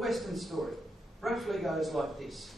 Western story roughly goes like this.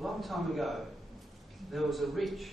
A long time ago, there was a rich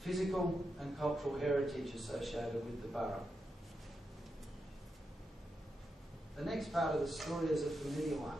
physical and cultural heritage associated with the borough. The next part of the story is a familiar one,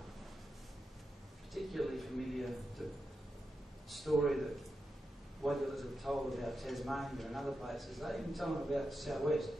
particularly familiar to the story that Wadjelas have told about Tasmania and other places. They even tell them about the southwest.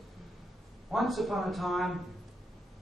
Once upon a time,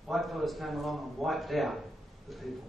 white fellows came along and wiped out the people.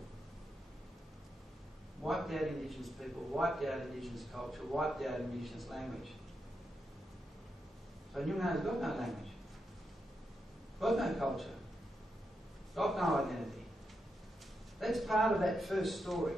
Wiped out indigenous people, wiped out indigenous culture, wiped out indigenous language. So Nyungan's got no language, got no culture, got no identity. That's part of that first story.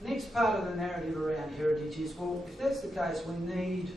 Next part of the narrative around heritage is well, if that's the case, we need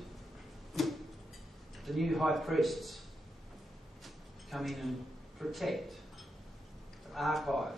the new high priests come in and protect, to archive,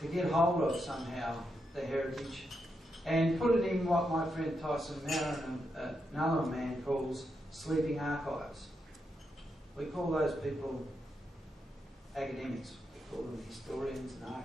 to get hold of somehow the heritage and put it in what my friend Tyson Mowarin, uh, another man, calls sleeping archives. We call those people academics. We call them historians and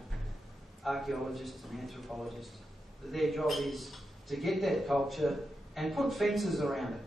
archaeologists and anthropologists. Their job is to get that culture and put fences around it.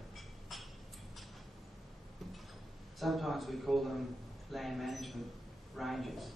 Sometimes we call them land management rangers.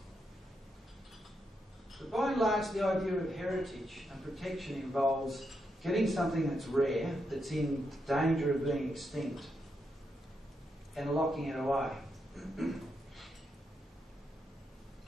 But by and large, the idea of heritage and protection involves getting something that's rare, that's in danger of being extinct, and locking it away.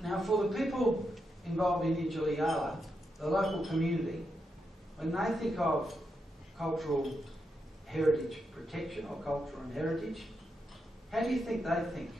now, for the people involved in Yijala Yala, the local community, when they think of cultural heritage protection or cultural heritage, how do you think they think?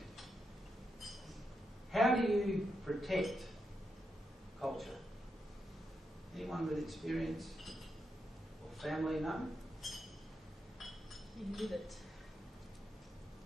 How do you protect culture? Anyone with experience or family know? You live it.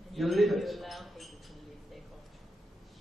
And You live it. you allow people to live their culture.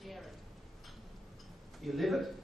Share it. You live it.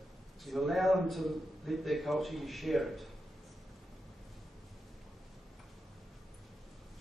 You allow them to live their culture, you share it.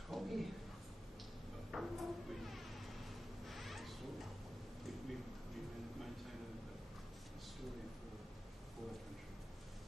Corky? We, we, we maintain a, a story for, for our country.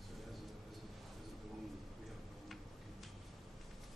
So as a, as a, as a belonging, we have a belonging.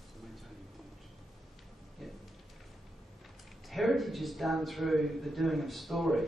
So maintaining knowledge. Heritage is done through the doing of story.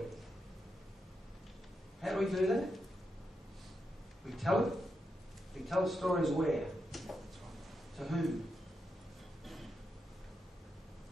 How do we do that? We tell it. We tell stories where? To whom?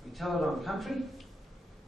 We tell it on country.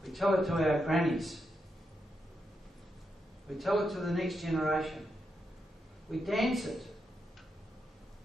We tell it to our grannies. We tell it to the next generation. We dance it.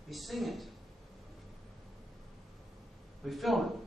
We sing it. We film it.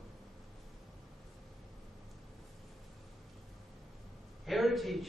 Heritage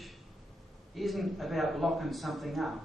isn't about locking something up.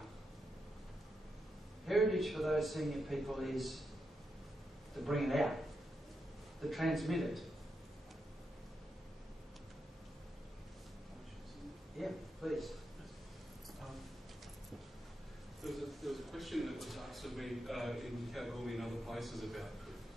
Heritage for those senior people is to bring it out, to transmit it. Yeah, please. Um, There was a, there was a question that was asked of me uh, in Kalgoorlie and other places about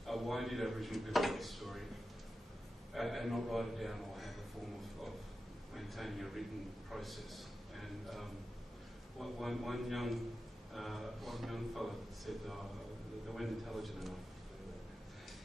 uh, why did Aboriginal people write this story uh, and not write it down or have a form of, of a written process. And um, one, one, young uh, one young fellow said uh, they weren't intelligent enough.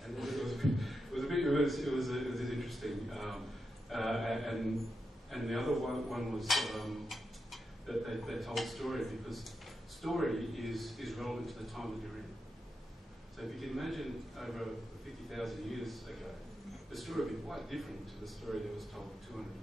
And it was, it was a bit, it was it was, it was, interesting. Um, uh, and and the other one, one was um, that they, they told story because story is, is relevant to the time that you're in. So if you can imagine over 50,000 years ago, the story would be quite different to the story that was told 200 years ago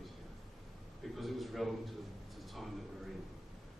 because it was relevant to the, to the time that we're in.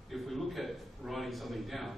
If we look at writing something down,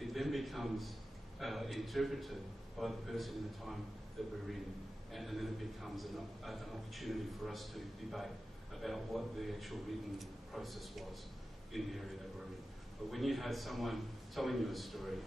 it then becomes uh, interpreted by the person in the time that we're in, and, and then it becomes an, op- an opportunity for us to debate about what the actual written process was in the area that we're in. But when you have someone telling you a story,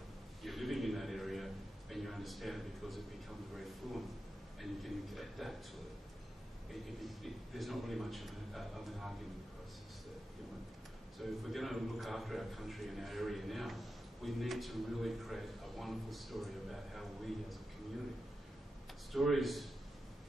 you're living in that area and you understand it because it becomes very fluent and you can adapt to it. it, it, it, it there's not really much of, a, uh, of an argument process there. You? So if we're going to look after our country and our area now, we need to really create a wonderful story about how we as a community. Stories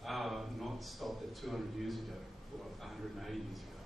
are not stopped at 200 years ago or 180 years ago.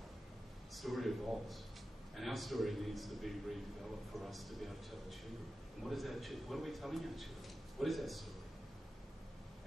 Story evolves, and our story needs to be redeveloped for us to be able to tell our children. And what is chi- What are we telling our children? What is our story?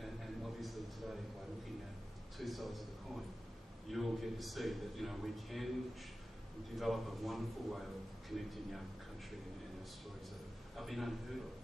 And, and obviously today, by looking at two sides of the coin, you'll get to see that you know we can develop a wonderful way of connecting young country and, and our stories that have been unheard of.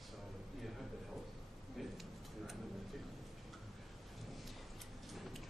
So yeah, I hope that helps. Mm-hmm. Yeah.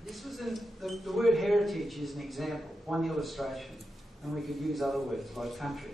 This was an, the, the word heritage is an example, one illustration, and we could use other words like country.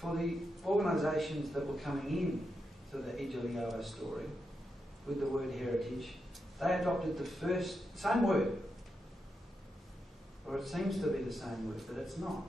For the organisations that were coming in to the Yijala Yala story with the word heritage, they adopted the first, same word, or it seems to be the same word, but it's not.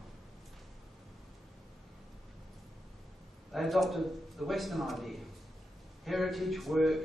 They adopted the Western idea. Heritage work,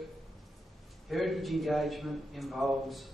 heritage engagement involves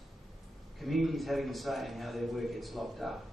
communities having a say in how their work gets locked up,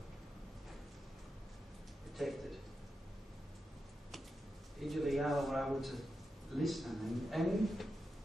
protected. Yijala Yala were able to listen and, and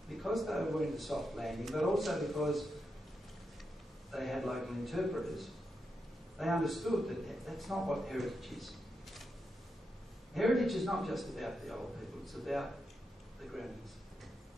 because they were in the soft landing, but also because they had local interpreters, they understood that that's not what heritage is. Heritage is not just about the old people, it's about the grannies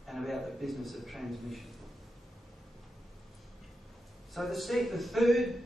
and about the business of transmission. So the, the third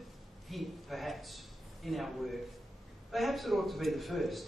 hint, perhaps, in our work, perhaps it ought to be the first.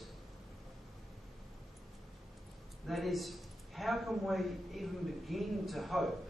That is, how can we even begin to hope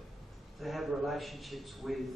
to have relationships with,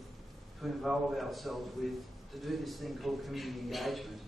to involve ourselves with, to do this thing called community engagement,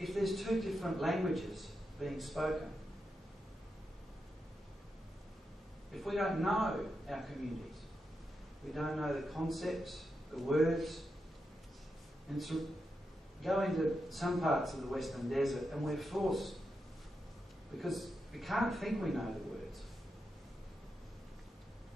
if there's two different languages being spoken? If we don't know our communities, we don't know the concepts, the words, and so go into some parts of the Western Desert and we're forced, because we can't think we know the words.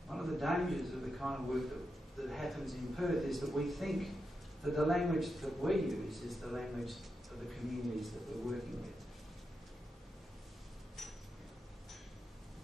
One of the dangers of the kind of work that, that happens in Perth is that we think that the language that we use is the language of the communities that we're working with.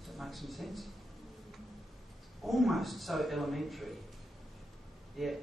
Does that make some sense? Almost so elementary, yet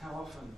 how often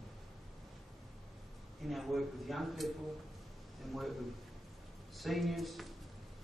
in our work with young people and work with seniors,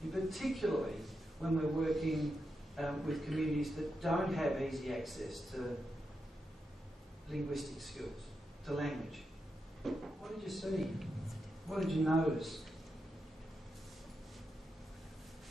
and particularly when we're working um, with communities that don't have easy access to linguistic skills, to language. What did you see? What did you notice?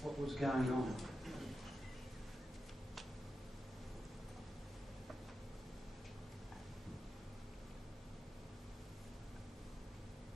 What was going on?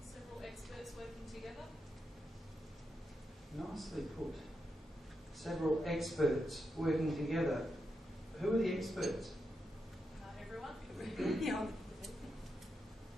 Several experts working together. Nicely put. Several experts working together. Who are the experts? Uh, everyone. Yeah.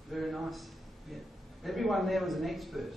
Very nice. Yeah. Everyone there was an expert.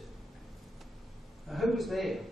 Now, who was there?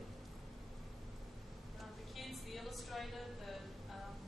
Um, the kids, the illustrator, the um,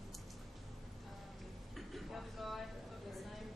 um, the other guy, what was his name?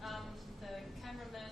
Um, the cameraman.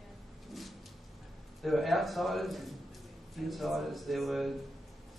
Yeah. There were outsiders and insiders. There were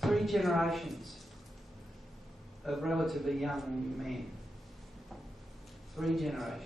three generations of relatively young men. Three generations.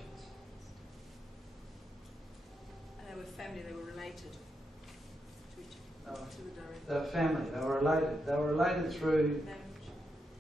And they were family, they were related to each Oh. to the director. They were family. They were related. They were related through Language.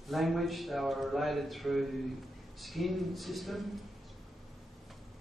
language. They were related through skin system,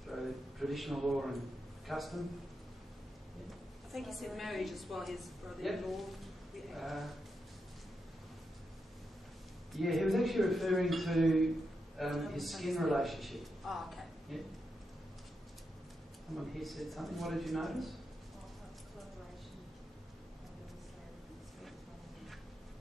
through traditional law and custom. I think he said marriage as well, his brother-in-law. Yeah. Uh, yeah, he was actually referring to um, his skin relationship. Oh, okay. Yeah. Someone here said something. What did you notice?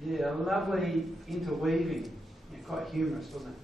Yeah, a lovely interweaving. Yeah, quite humorous, wasn't it?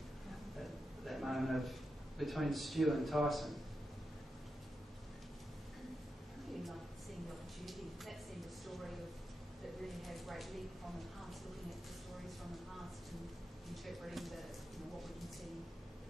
That, that moment of between Stu and Tyson. I really like seeing the opportunity. That seemed a story of, that really had great leap from the past, looking at the stories from the past and interpreting the, you know, what we can see,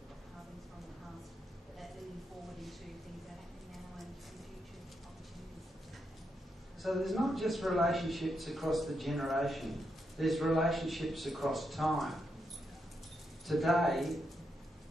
the carvings from the past, but that leading forward into things that are happening now and some future opportunities. So there's not just relationships across the generation, there's relationships across time. Today,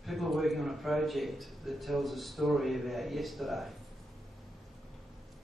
people are working on a project that tells a story about yesterday.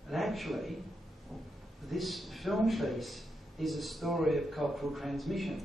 And actually, this film piece is a story of cultural transmission.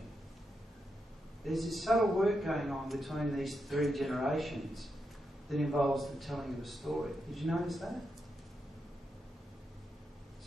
There's this subtle work going on between these three generations that involves the telling of a story. Did you notice that?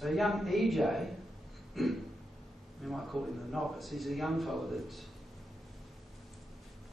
So young EJ, we might call him the novice, he's a young fellow that's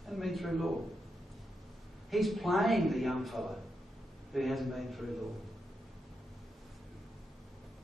hasn't been through law. He's playing the young fellow who hasn't been through law.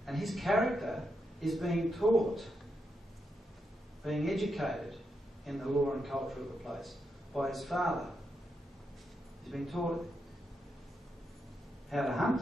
And his character is being taught, being educated in the law and culture of the place by his father. He's been taught how to hunt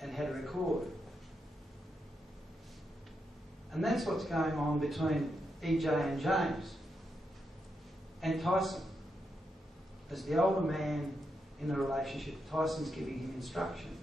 and how to record. And that's what's going on between EJ and James and Tyson. As the older man in the relationship, Tyson's giving him instruction.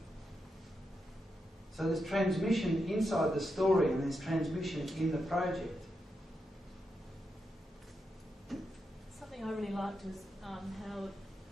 So there's transmission inside the story and there's transmission in the project. Something I really liked was um, how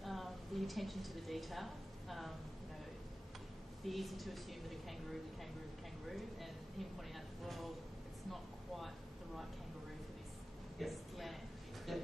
um, the attention to the detail. Um, you know, it'd be easy to assume that a kangaroo is a kangaroo is a kangaroo, and him pointing out, well, it's not quite the right kangaroo for this, this land. Yep,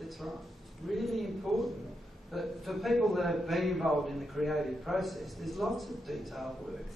that's right. Really important. But for people that have been involved in the creative process, there's lots of detailed work.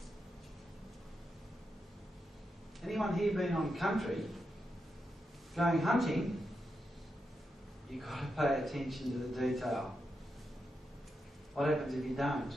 Anyone here been on country, going hunting, you've got to pay attention to the detail. What happens if you don't?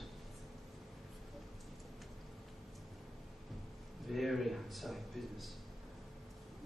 Very unsafe business.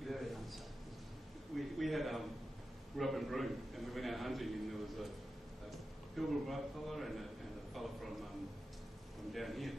Very unsafe. We, we had, um, grew up in Broome and we went out hunting and there was a, a Pilgrim fella and a, and a fella from, um, from down here.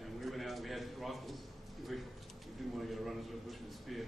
And we went out and we had rifles. We, we didn't want to go run into a bush with a spear.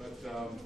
But, um,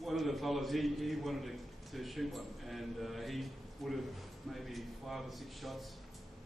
one of the fellas, he, he wanted to, to shoot one and, uh, he would have maybe five or six shots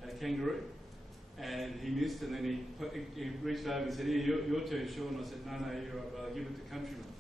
at a kangaroo. And he missed and then he, put, he, he reached over and said, here, your, your turn, Sean. I said, no, no, you're right, brother, give it to countryman.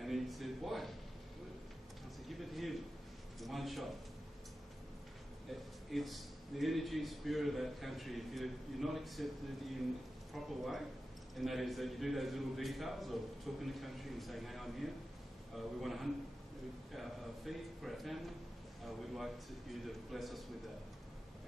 And he said, why? I said, give it to him, the one shot. It, it's the energy, spirit of that country. If you're, you're not accepted in proper way, and that is that you do those little details of talking to country and saying, hey, I'm here, uh, we want to hunt uh, uh, feed for our family, uh, we'd like to, you to bless us with that.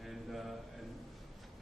And, uh, and,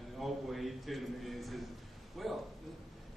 and old boy, he turned to me and says, well,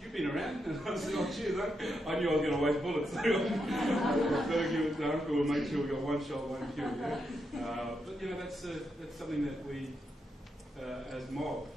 you've been around. And I said, oh, cheers, I, I knew I was going to waste bullets. so I give it to Uncle and make sure we got one shot, one kill. Yeah? Uh, but, you know, that's, uh, that's something that we, uh, as mob,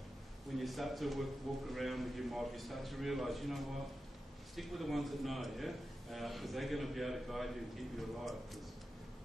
when you start to work, walk around with your mob, you start to realise, you know what, stick with the ones that know, yeah? Because they're going to be able to guide you and keep you alive. Because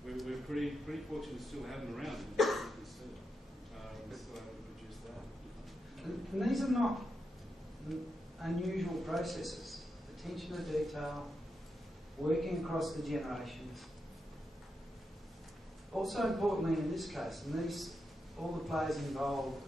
we're, we're pretty, pretty fortunate to still have them around. And you can see it. Uh, we're still able to produce that. And, these are not unusual processes. Attention to detail, working across the generations. Also importantly in this case, and these all the players involved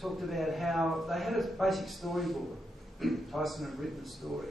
talked about how they had a basic storyboard. Tyson had written a story.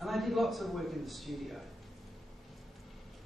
And they did lots of work in the studio,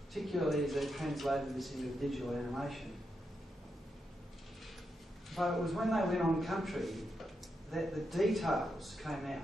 particularly as they translated this into digital animation. But it was when they went on country that the details came out.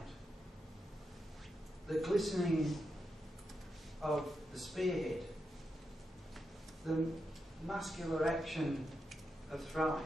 The glistening of the spearhead, the muscular action of throwing,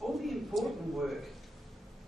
all the important work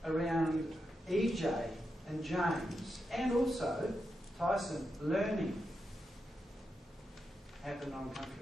around EJ and James, and also Tyson learning happened on country.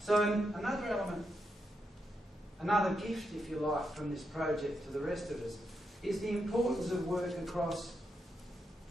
So another element Another gift, if you like, from this project to the rest of us is the importance of work across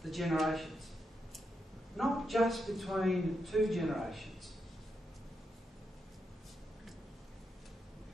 the generations. Not just between two generations.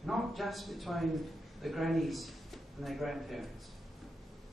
Not just between the grannies and their grandparents.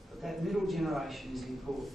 But that middle generation is important.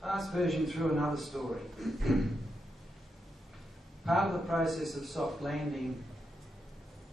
Fast version through another story. Part of the process of soft landing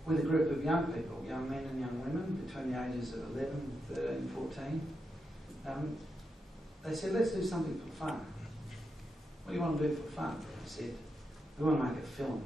with a group of young people, young men and young women between the ages of 11, 13, 14, um, they said, let's do something for fun. What do you want to do for fun? I said, we want to make a film.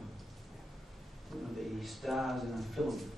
We want to be stars in a film.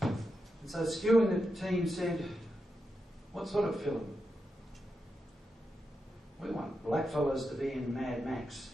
And so Stu and the team said, what sort of film? We want blackfellas to be in Mad Max.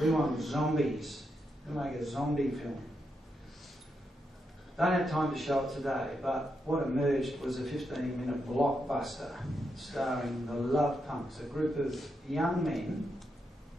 We want zombies. We make a zombie film. Don't have time to show it today, but what emerged was a 15 minute blockbuster starring the Love Punks, a group of young men,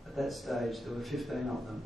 at that stage there were 15 of them,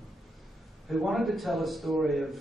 who wanted to tell a story of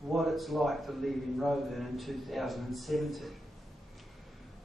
what it's like to live in Roebourne in 2070.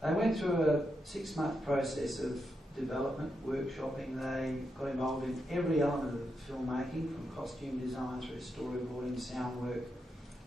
They went through a six month process of development, workshopping. They got involved in every element of filmmaking, from costume design through storyboarding, sound work,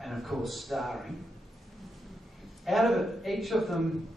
and of course starring. Out of it, each of them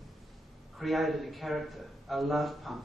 created a character, a love punk.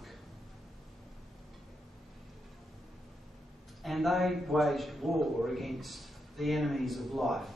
And they waged war against the enemies of life,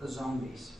the zombies.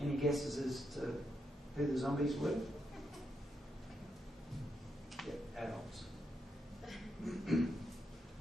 Any guesses as to who the zombies were? Adults.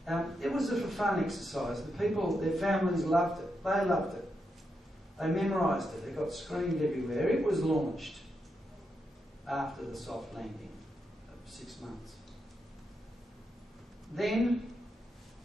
um, it was a fun exercise. The people, their families loved it. They loved it. They memorised it. It got screened everywhere. It was launched after the soft landing of six months. Then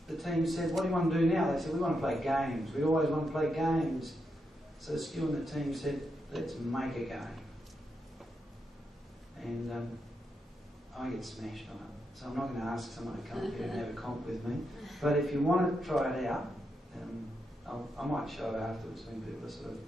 the team said, What do you want to do now? They said, We want to play games. We always want to play games. So Stu and the team said, Let's make a game. And um, I get smashed on it. So I'm not going to ask someone to come up here and have a comp with me. But if you want to try it out, um, I'll, I might show it afterwards when people are sort of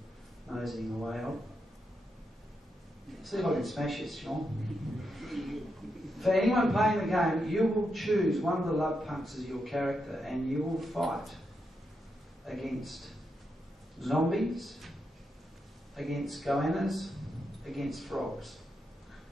nosing away. I'll see if I can smash it, Sean. For anyone playing the game, you will choose one of the love punks as your character and you will fight against zombies, against goannas, against frogs.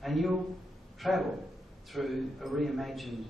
And you'll travel through a reimagined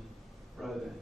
Roebourne.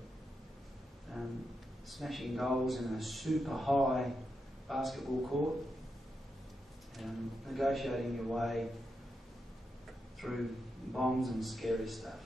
Um, smashing goals in a super high basketball court, um, negotiating your way through bombs and scary stuff.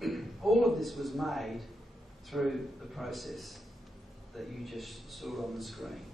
All of this was made through the process that you just saw on the screen.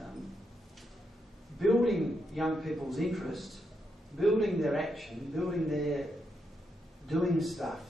Um, building young people's interest, building their action, building their doing stuff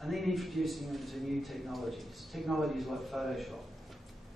and then introducing them to new technologies, technologies like Photoshop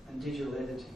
and digital editing,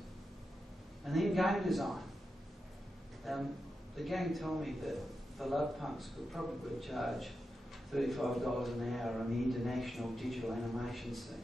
and then game design. Um, the gang told me that the Love Punks could probably charge $35 an hour on the international digital animation scene.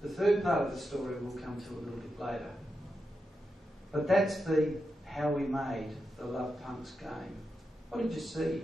The third part of the story we'll come to a little bit later. But that's the how we made the Love Punks game. What did you see?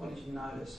What did you notice?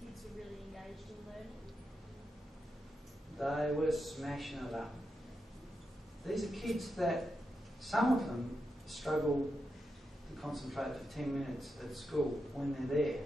Kids were really engaged in learning. They were smashing it up. These are kids that, some of them, struggle to concentrate for 10 minutes at school when they're there.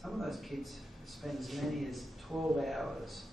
Some of those kids spend as many as 12 hours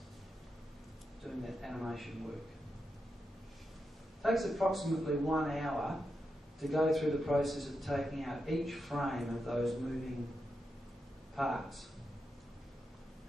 doing that animation work. Takes approximately one hour to go through the process of taking out each frame of those moving parts.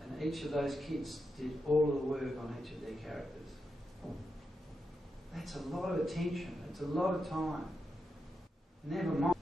And each of those kids did all of the work on each of their characters. That's a lot of attention, it's a lot of time. Never mind,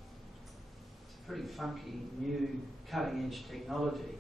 it's a pretty funky, new, cutting edge technology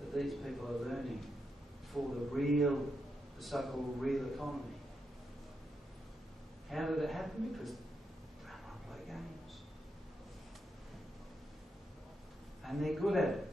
that these people are learning for the real, the so called real economy. How did it happen? Because they want to play games. And they're good at it.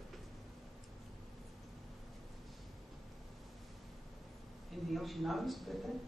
Anything else you noticed about that?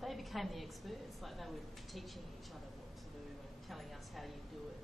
They became the experts, like they were teaching each other what to do and telling us how you do it.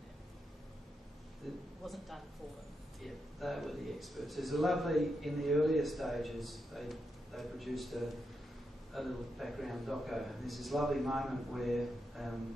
The- It wasn't done for them. Yeah, they were the experts. There's a lovely, in the earlier stages, they, they produced a, a little background doco. There's this lovely moment where um,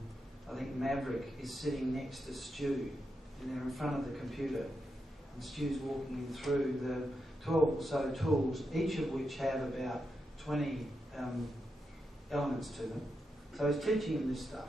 I think Maverick is sitting next to Stu, and they're in front of the computer. And Stu's walking him through the 12 or so tools, each of which have about 20 um, elements to them. So he's teaching him this stuff.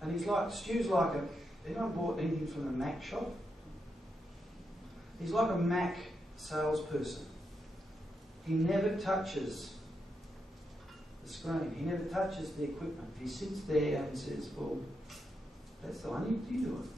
And he's like, Stu's like a, anyone bought anything from the Mac shop? He's like a Mac salesperson. He never touches He never touches the equipment. He sits there and says, well, that's the one, you do it.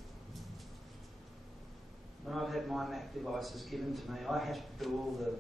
When I've had my Mac devices given to me, I have to do all the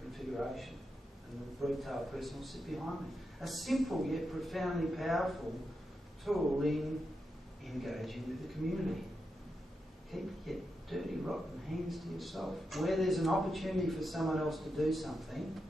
configuration and the retail person will sit behind me. A simple yet profoundly powerful tool in engaging with the community. Keep your dirty, rotten hands to yourself. Where there's an opportunity for someone else to do something,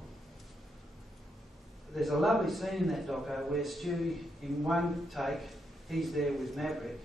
there's a lovely scene in that doco where Stu, in one take, he's there with Maverick,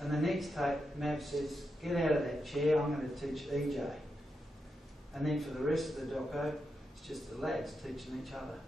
and the next take, Mav says, Get out of that chair, I'm going to teach EJ. And then for the rest of the doco, it's just the lads teaching each other.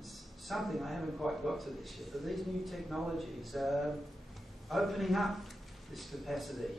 It's something I haven't quite got to this yet, but these new technologies are opening up this capacity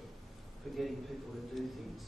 for getting people to do things,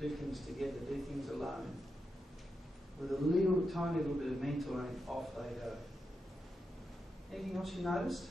do things together, do things alone. With a little tiny little bit of mentoring, off they go. Anything else you noticed?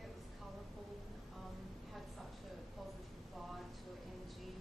It was colourful, um, had such a positive vibe to it, energy,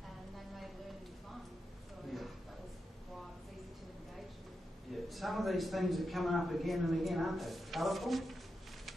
and they made learning fun. So Yeah. that was why it was easy to engage with. Yeah, some of these things are coming up again and again, aren't they? Colourful,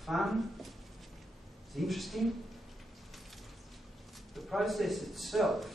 fun, it's interesting. The process itself,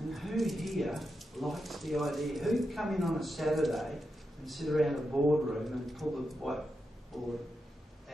and who here likes the idea? Who'd come in on a Saturday and sit around a boardroom and pull the whiteboard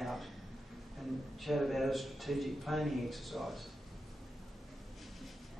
out and chat about a strategic planning exercise?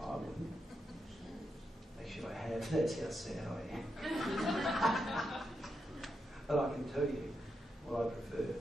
I wouldn't. Actually, I have. That's how sad I am. but I can tell you what I prefer.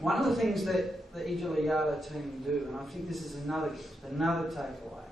One of the things that the Yijala Yala team do, and I think this is another another takeaway,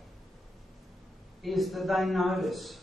is that they notice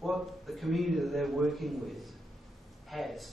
what the community that they're working with has.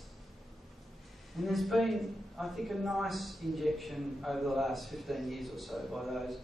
And there's been, I think, a nice injection over the last 15 years or so by those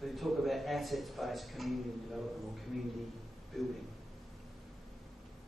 who talk about assets-based community development or community building.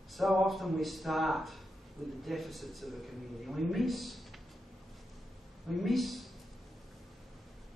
So often we start with the deficits of a community and we miss we miss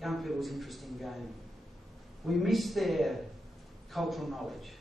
young people's interest in gaming. We miss their cultural knowledge.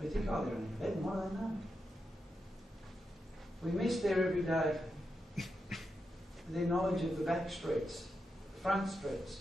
We think, oh, they're only 11, what do they know? We miss their everyday, their knowledge of the back streets, the front streets,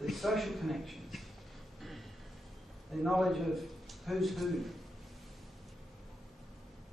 the social connections, their knowledge of who's who.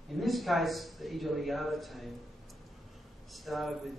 In this case, the Yijala Yala team started with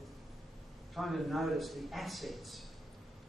trying to notice the assets,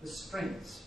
the strengths.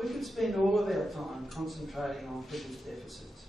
We could spend all of our time concentrating on people's deficits.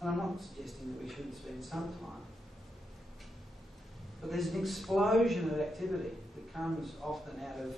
And I'm not suggesting that we shouldn't spend some time. But there's an explosion of activity that comes often out of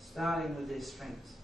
starting with their strengths.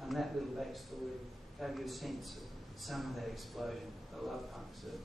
And that little backstory gave you a sense of some of that explosion. The love punks are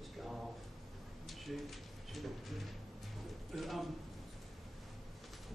just going off. Uh, um,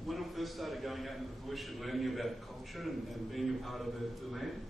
when I first started going out into the bush and learning about culture and, and being a part of the, the land,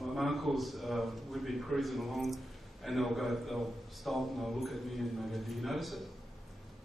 my, uncles uh, would be cruising along and they'll go, they'll stop and they'll look at me and they go, Do you notice it?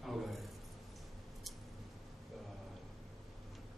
I'll go, uh,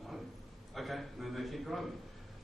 No. Okay, and then they keep driving.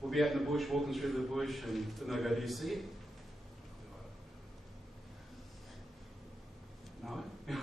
We'll be out in the bush, walking through the bush, and they'll go, Do you see it? No.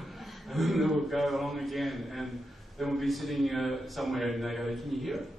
and then we'll go along again, and then we'll be sitting uh, somewhere, and they go, "Can you hear it?"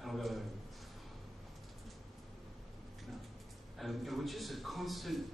And I'll go, "No." And it was just a constant.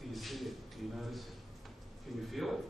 Do you see it? Do you notice it? Can you feel it?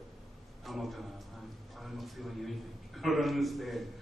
I'm not gonna. I'm, I'm not feeling anything. I don't understand.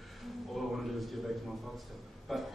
All I want to do is get back to my foxtail. But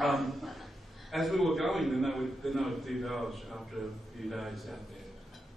um, as we were going, then they would then they would divulge after a few days out there.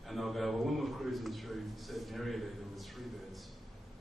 And I'll go, well, when we were cruising through a certain area there, there was three birds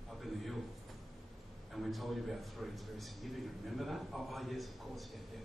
up in the hill. And we told you about three. It's very significant. Remember that? Oh, oh yes, of course, yeah, yeah.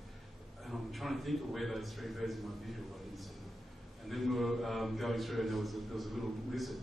And I'm trying to think of where those three birds in my visual, I didn't see. And then we were um, going through and there was, a, there was a little lizard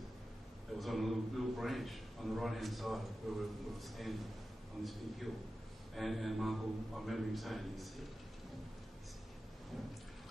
that was on a little, little branch on the right-hand side where we were, we were standing on this big hill. And, and my uncle, I remember him saying, you see?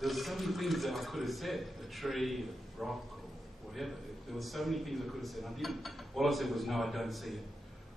There were so many things that I could have said, a tree, a rock, or whatever. There were so many things I could have said, I didn't. All I said was, no, I don't see it.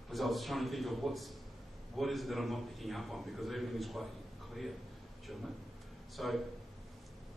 Because I was trying to think of what's, what is it that I'm not picking up on, because everything is quite clear, do you know I mean? So,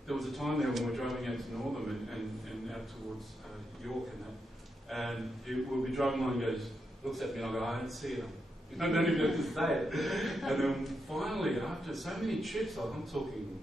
there was a time there when we were driving out to Northam and, and, and out towards uh, York and that, and he, we'll be driving along and goes, looks at me and I go, I don't see it. I don't even have to say it. And then finally, after so many trips, like I'm talking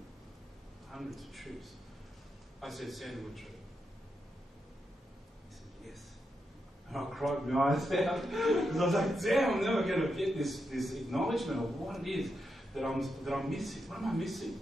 hundreds of trips, I said, sandalwood tree. He said, yes. And I cried my eyes out because I was like, damn, I'm never going to get this, this acknowledgement of what it is that I'm, that I'm missing. What am I missing?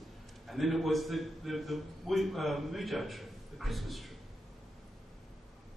And then it was the, the, the uh, Moodjar tree, the Christmas tree.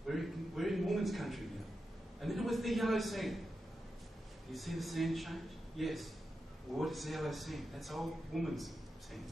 We're in, we're in woman's country now. And then it was the yellow sand. Do you see the sand change? Yes. Well, what is the yellow sand? That's old woman's sand.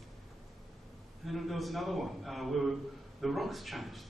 And then there was another one uh, where the rocks changed.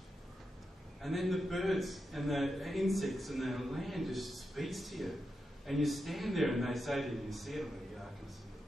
And then the birds and the insects and the land just speaks to you. And you stand there and they say to you, you see it already? Yeah, I can see it.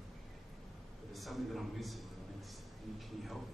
But there's something that I'm missing. Can you, help me?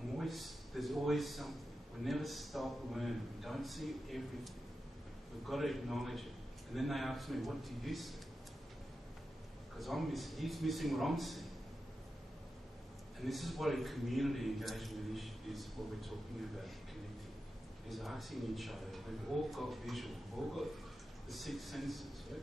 I'm always, there's always something. We never stop learning. We don't see everything. We've got to acknowledge it. And then they ask me, what do you see? Because I'm miss, he's missing what I'm seeing. And this is what a community engagement is, is what we're talking about, connecting. Is asking each other. We've all got visual, we've all got the six senses, right?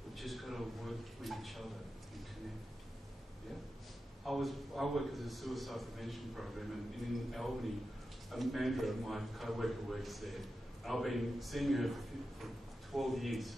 We've just got to work with each other and connect. Yeah? I was I work as a suicide prevention program and, and in Albany, Amanda, my co-worker works there. I've been seeing her for, for 12 years.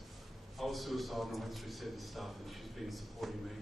I was suicidal and I went through seven stuff and she's been supporting me.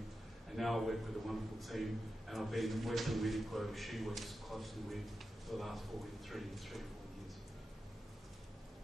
And now I work with a wonderful team and I've been working with Equo, she works closely with for the last four, three, three or four years.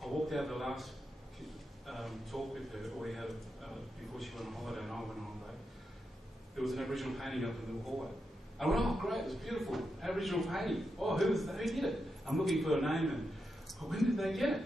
I walked out the last um, talk with her, we had uh, before she went on holiday and I went on holiday. There was an Aboriginal painting up in the hallway. I went, oh great, it was beautiful. Aboriginal painting. Oh, who was that? Who did it? I'm looking for a name and oh, when did they get it?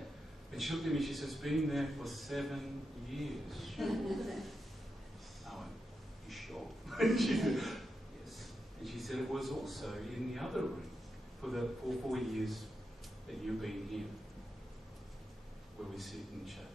And she looked at me, she says, been there for seven years. I went, you sure? she said, yes. And she said it was also in the other room for the for four years that you've been here, where we sit and chat.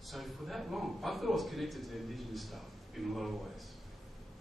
So for that long, I thought I was connected to Indigenous stuff in a lot of ways.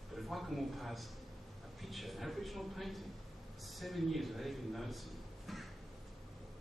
But if I can walk past a picture, an Aboriginal painting, seven years without even noticing,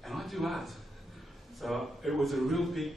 and I do art, so it was a real big,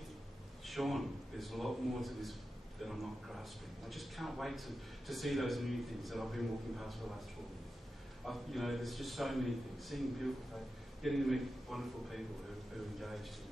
Sean, there's a lot more to this that I'm not grasping. I just can't wait to, to see those new things that I've been walking past for the last 12 years. I, you know, there's just so many things. Seeing beautiful faces, getting to meet wonderful people who, are engaged and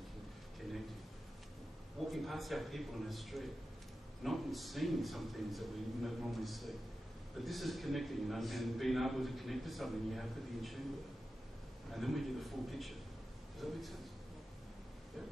connected. Walking past our people in the street, not seeing some things that we normally see. But this is connecting, know, and being able to connect to something, you have to be in tune with it. And then we get the full picture. Does that make sense? Yes.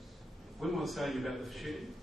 When I was saying about the shooting,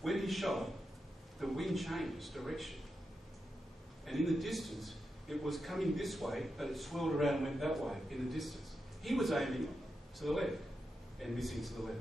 when he shot, the wind changed direction. And in the distance, it was coming this way, but it swirled around and went that way in the distance. He was aiming to the left and missing to the left.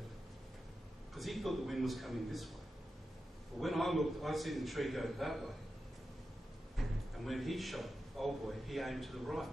Because he thought the wind was coming this way. But when I looked, I see the tree go that way. And when he shot, old boy, he aimed to the right.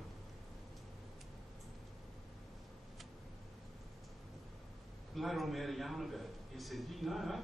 Later on we had a yarn about it. He said, you know?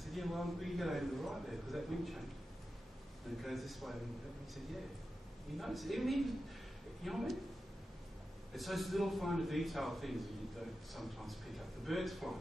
I said, yeah, well, you got to aim to the right there because that wind changed. And it goes this way. And he said, yeah. He knows it. Even, even, you know what I mean? It's those little finer detail things that you don't sometimes pick up. The birds flying.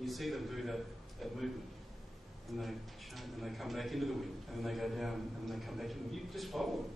And you see them do that, that movement. And they change, and they come back into the wind. And then they go down and they come back in. You just follow them.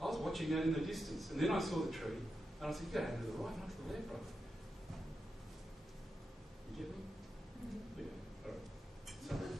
I was watching that in the distance. And then I saw the tree. And I said, go to the right, not to the left, brother. You get me? Yeah. All right. Sorry.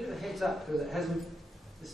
Bit of a heads up because it hasn't.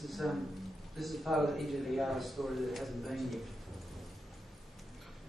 This is um, This is part of the Yijala Yala story that hasn't been yet.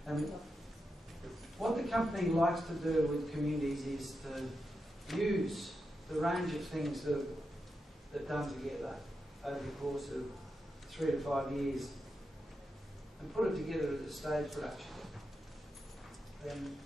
And what the company likes to do with communities is to use the range of things that are done together over the course of three to five years and put it together as a stage production. Then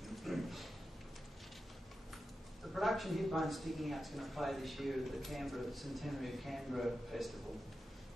the production Hipbone Sticking Out's going to play this year at the Canberra Centenary of Canberra Festival.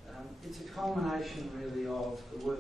Um, it's a culmination really of the work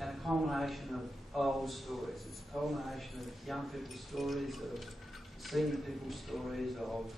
and a culmination of old stories. It's a culmination of young people's stories, of senior people's stories, of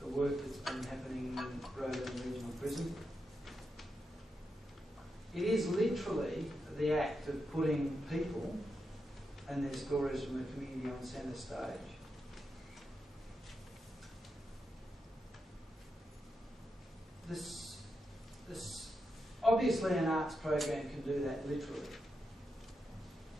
the work that's been happening in Roebourne Regional Prison. It is literally the act of putting people and their stories from the community on centre stage. This, this, obviously, an arts program can do that literally.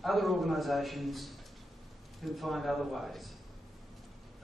Other organisations can find other ways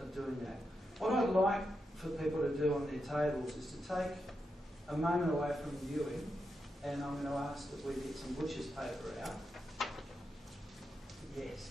of doing that. What I'd like for people to do on their tables is to take a moment away from viewing, and I'm going to ask that we get some butcher's paper out. Yes.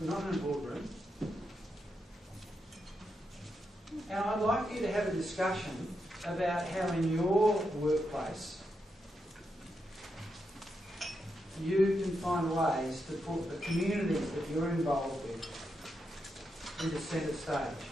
We're not in a boardroom. And I'd like you to have a discussion about how in your workplace you can find ways to put the communities that you're involved with into centre stage.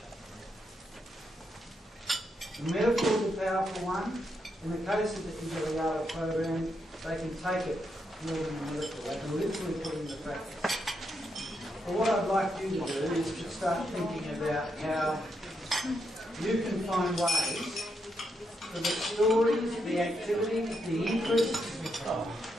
The metaphor is a powerful one. In the case of the Yijala Yala program, they can take it more than a metaphor. They can literally put it into practice. But what I'd like you to do is to start thinking about how you can find ways for the stories, the activities, the interests,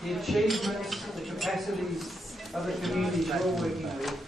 the achievements, the capacities of the communities you're working with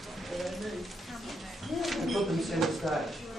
and put them centre stage.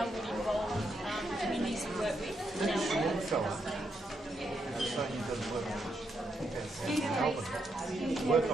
how would involve um, communities you work with in our work.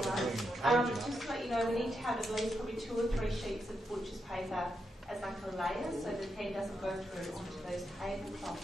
Um, just to let you know, we need to have at least probably two or three sheets of butcher's paper as like a layer so the pen doesn't go through onto those tablecloths.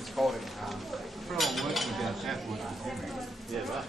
It's called it, um, put on working about that wood. Yeah, right.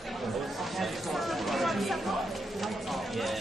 Yeah,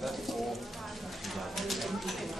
that's all. I'd love to go back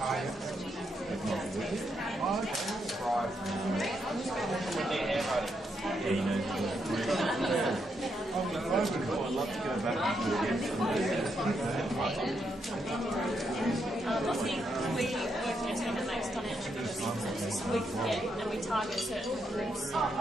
Um, I think we work as an makes financial decisions, so we can get and we target certain groups, um,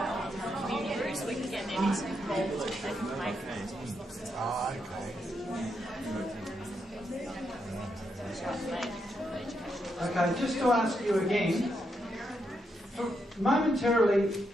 community groups, we can get them involved if they can pay for it. Ah, okay. Okay, just to ask you again, momentarily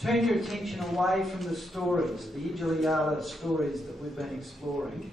turn your attention away from the stories, the Yijala Yala stories that we've been exploring,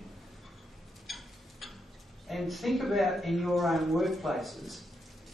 and think about in your own workplaces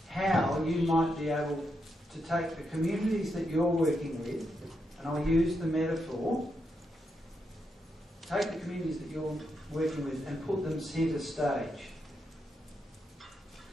how you might be able to take the communities that you're working with, and I'll use the metaphor, take the communities that you're working with and put them centre stage.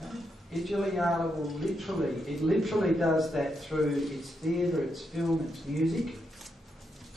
Okay? Will literally, it literally does that through its theatre, its film, its music,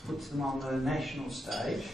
puts them on the national stage.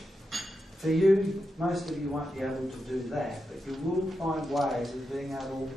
For you, most of you won't be able to do that, but you will find ways of being able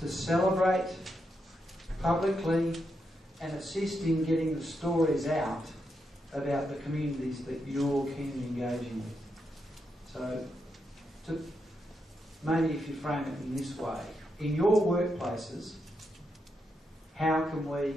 to celebrate publicly and assist in getting the stories out about the communities that you're keenly engaging with. So, to, maybe if you frame it in this way, in your workplaces, how can we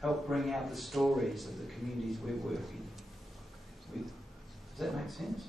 help bring out the stories of the communities we're working with? Does that make sense?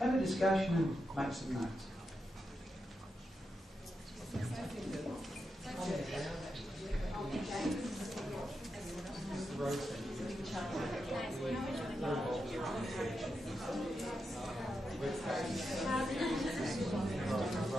Have a discussion and make some notes.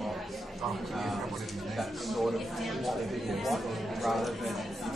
um, that's sort of what they do want, rather than, you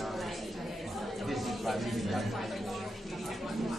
this is basically like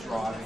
driving.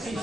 It's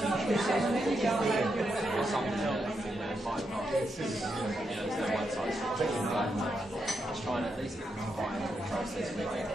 trying at least find a process where they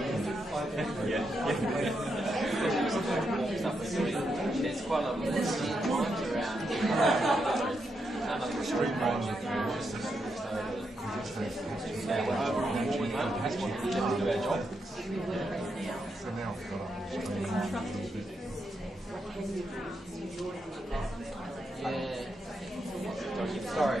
Sorry,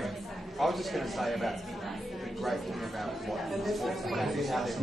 I was just going to say about the great thing about what how they're.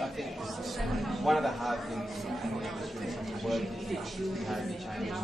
I think one of the hard things in the industry is the word behaviour changes.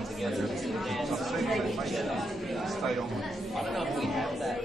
come together and stay on. I don't know if we have that.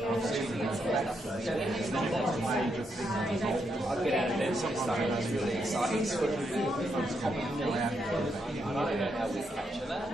I'll get out of bed sometime. That's really exciting. I don't know how we capture that.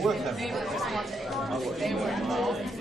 Yeah.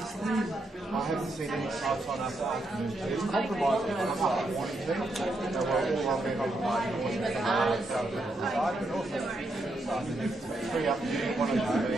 I haven't seen any sites on our side. It's compromising. I'm not wanting to. So we'll, we'll be compromising. on the side, but also the free up to one of side.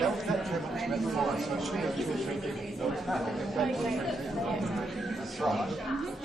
That was not too much metaphor, so should have right. Um,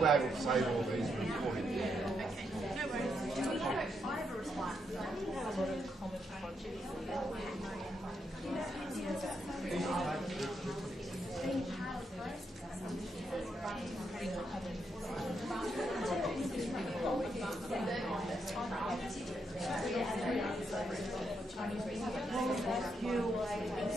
We're able to save all these. A lot of common projects.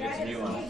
It's a new one.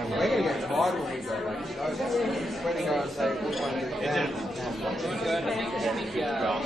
And we're going to get tired when we go like shows. We're going to go and say, which one do we have? Yeah,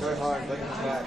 go home, look at that.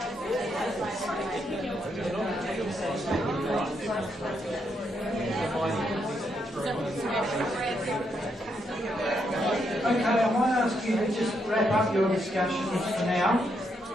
Okay, I might ask you to just wrap up your discussions for now,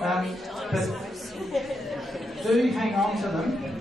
um, but do hang on to them.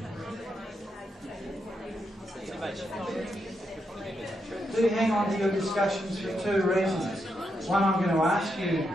Do hang on to your discussions for two reasons. One, I'm going to ask you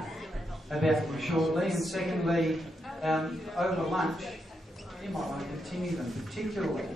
about them shortly, and secondly, um, over lunch, you might want to continue them, particularly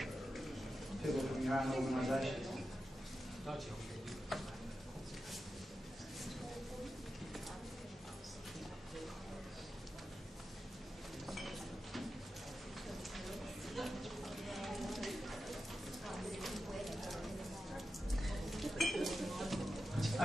people from your own organisations.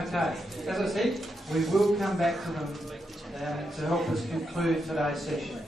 Okay, as I said, we will come back to them um, to help us conclude today's session.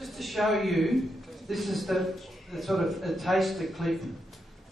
Just to show you, this is the, the sort of a taster clip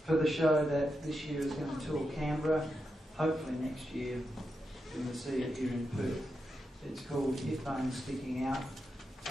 for the show that this year is going to tour Canberra. Hopefully next year we will see it here in Perth. It's called Hip Bones Sticking Out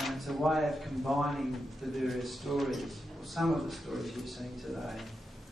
and it's a way of combining the various stories, or some of the stories you've seen today,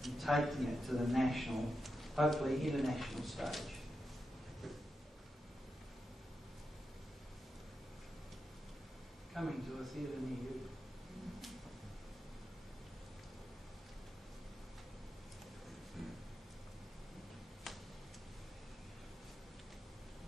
and taking it to the national, hopefully international stage. Coming to a theatre near you.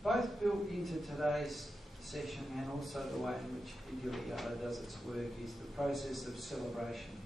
Both built into today's session and also the way in which Yijala Yala does its work is the process of celebration.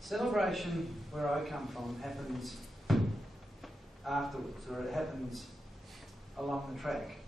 Celebration, where I come from, happens afterwards, or it happens along the track.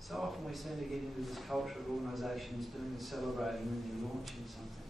So often we seem to get into this culture of organisations doing the celebrating when they're launching something.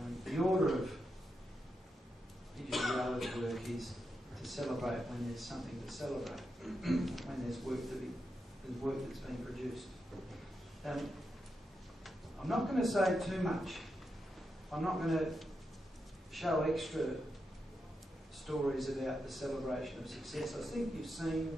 Um, the order of Yijala Yala's work is to celebrate when there's something to celebrate when there's work to be, there's work that's being produced. Um, I'm not going to say too much. I'm not going to show extra stories about the celebration of success. I think you've seen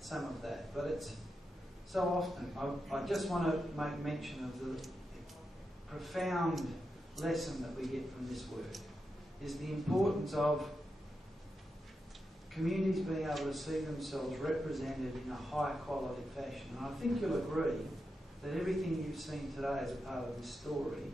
some of that, but it's so often. I, I just want to make mention of the profound lesson that we get from this work is the importance of communities being able to see themselves represented in a high quality fashion. And I think you'll agree that everything you've seen today as a part of this story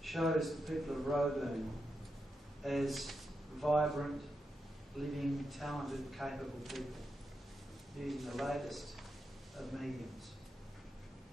shows the people of Roebourne as vibrant, living, talented, capable people, using the latest of mediums,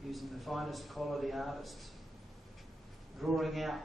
using the finest quality artists, drawing out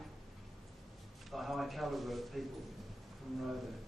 the high calibre of people from Roebourne.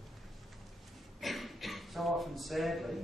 So often, sadly,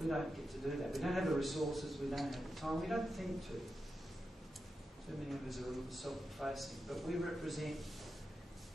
we don't get to do that. We don't have the resources, we don't have the time, we don't think to. Too many of us are a little self-effacing, but we represent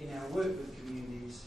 in our work with communities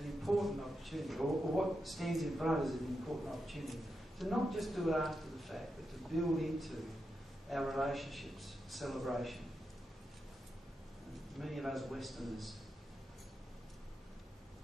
an important opportunity, or, or what stands in front of us is an important opportunity to not just do it after the fact, but to build into our relationships celebration. And many of us Westerners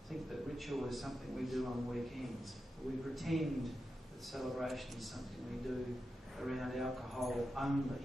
think that ritual is something we do on weekends. We pretend that celebration is something we do around alcohol only,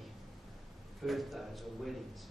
birthdays or weddings.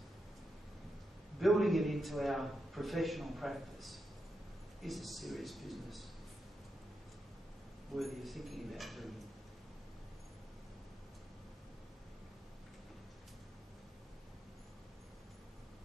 Building it into our professional practice is a serious business worthy of thinking about doing.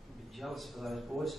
A bit jealous for those boys.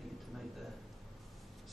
They get to meet the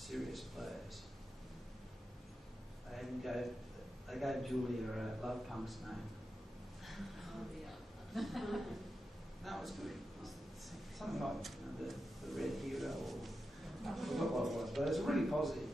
serious players. They gave, they gave Julia a Love Punk's name. That was good. Something like you know, the, the Red Hero or I forgot what it was, but it was really positive.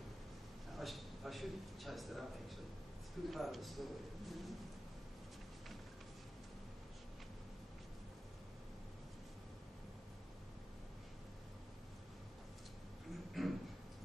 I, sh- I should chase that up actually. It's a good part of the story.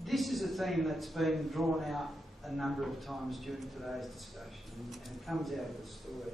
This is a theme that's been drawn out a number of times during today's discussion and, and comes out of the story.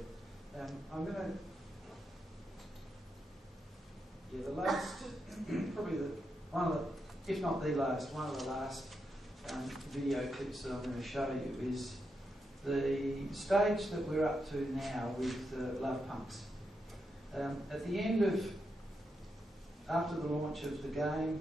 Um, I'm going to yeah, the last, probably the, one of the, if not the last, one of the last um, video clips that I'm going to show you is the stage that we're up to now with uh, Love Punks. Um, at the end of, after the launch of the game,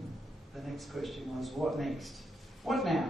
the next question was, what next? What now?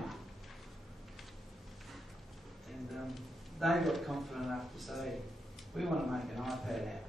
And um, they got confident enough to say, we want to make an iPad app.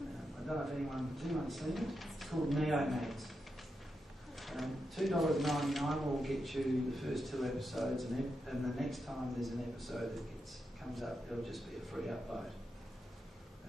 Um, I don't know if anyone, has anyone seen it? It's called Neomads. Um, $2.99 will get you the first two episodes, and, ep- and the next time there's an episode that gets comes up, it'll just be a free upload.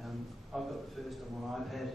Um, I've got the first on my iPad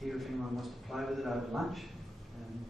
here if anyone wants to play with it over lunch. Um,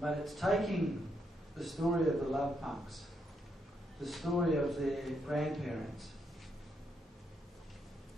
but it's taking the story of the Love Punks, the story of their grandparents,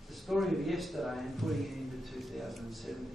the story of yesterday and putting it into 2070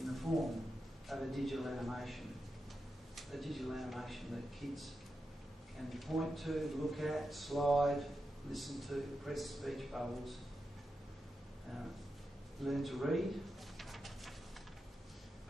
in the form of a digital animation. A digital animation that kids can point to, look at, slide, listen to, press speech bubbles, uh, learn to read,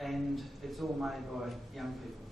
and it's all made by young people.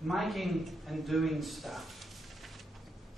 Making and doing stuff.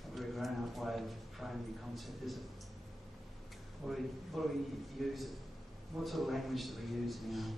A very grown up way of framing the concept, is it? What do we, what do we use? What sort of language do we use in our,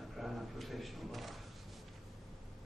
our grown up professional life?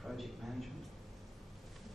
Project management,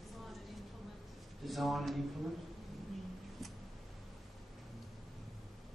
Design and implement. design and implement,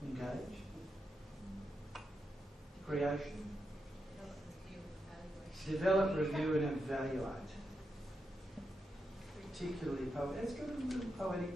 mm-hmm. engage, creation, develop, review, and evaluate. Particularly poetic. It's got a little poetic.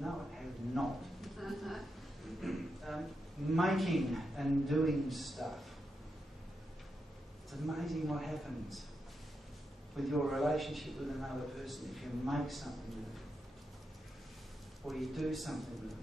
No, it has not. um, making and doing stuff. It's amazing what happens with your relationship with another person if you make something with them or you do something with them.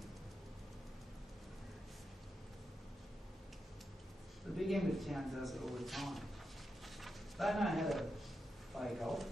The big end of town does it all the time. They know how to play golf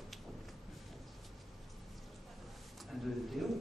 and do the deal.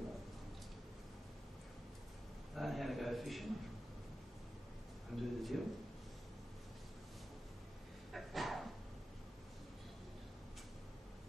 They know how to go fishing and do the deal.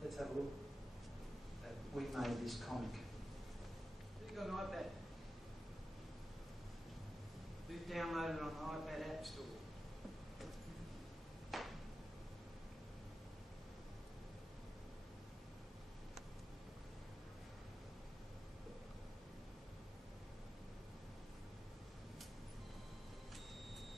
Let's have a look. We made this comic. You got an iPad? We've downloaded on the iPad App Store.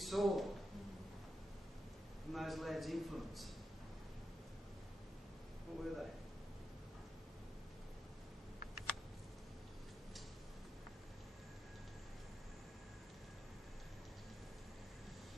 Saw from those lads' influence. What were they?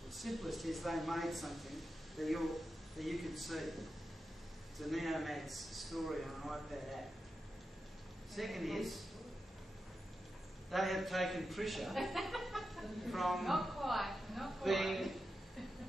The simplest is they made something that, you that you can see. It's a Neomad's story on an iPad app. Second is, they have taken pressure from being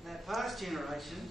that past generation,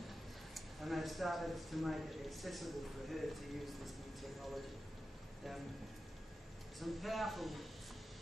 and they've started to make it accessible for her to use this new technology. Um, some powerful,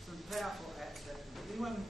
some powerful apps. Anyone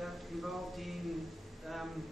uh, involved in um,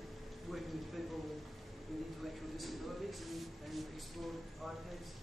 working with people with intellectual disabilities and, and explored iPads?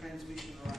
transmission around.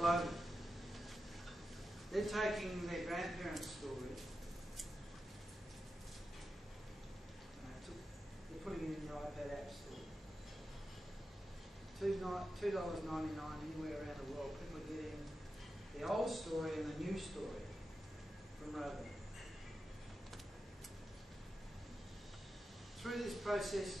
process,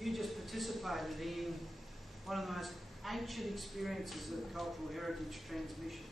you just participated in one of the most ancient experiences of cultural heritage transmission.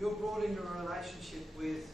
You're brought into a relationship with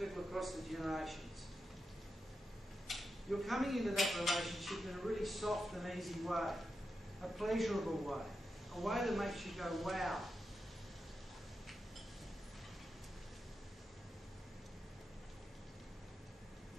people across the generations. You're coming into that relationship in a really soft and easy way, a pleasurable way, a way that makes you go, wow,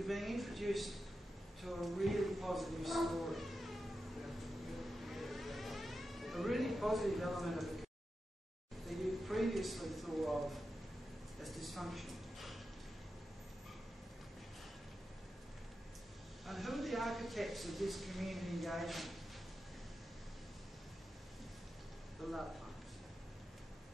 you're being introduced to a really positive story. A really positive element of the that you previously thought of as dysfunction.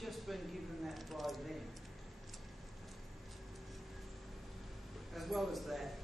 Just been given that by them. As well as that,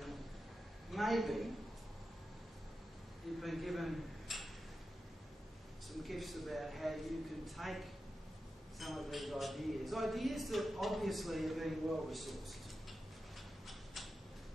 um, maybe you've been given some gifts about how you can take some of these ideas. Ideas that obviously are being well resourced,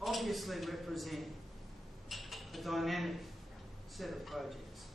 obviously represent a dynamic set of projects,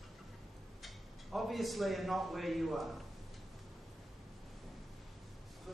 obviously are not where you are.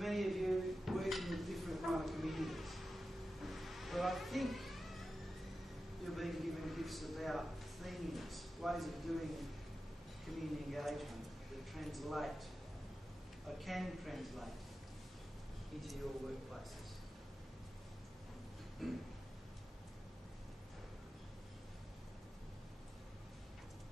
Many of you, working with different kind of communities. But I think you're being given gifts about themes, ways of doing community engagement that translate, or can translate, into your workplaces.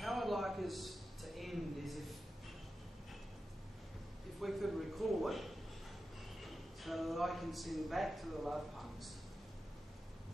How I'd like us to end is if if we could record so send back to the love punks.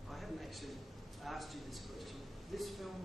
I haven't actually asked you this question. This film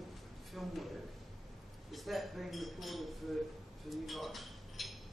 film work, is that being recorded for, for you guys?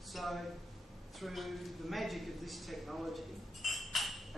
So through the magic of this technology,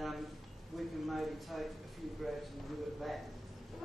um, we can maybe take a few grabs and give it back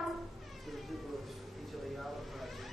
to the people of Yijala Yala Project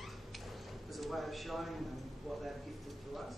as a way of showing them what they've gifted to us.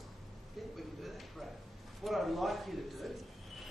Yeah, we can do that. Great. What I'd like you to do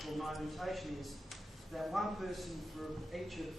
for my invitation is that one person from each of,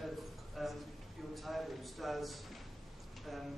of um, your tables does um,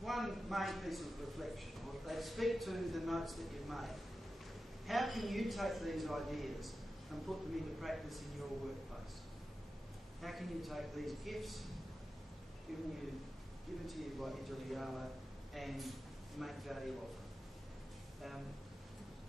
one main piece of reflection, or they speak to the notes that you've made. How can you take these ideas and put them into practice in your workplace? How can you take these gifts given you, given to you by Yijala Yala and make value of them? Um,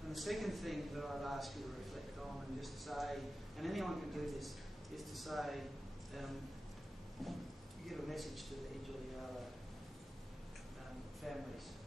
and the second thing that I'd ask you to reflect on and just say, and anyone can do this, is to say, um, you give a message to the Yijala Yala um, families.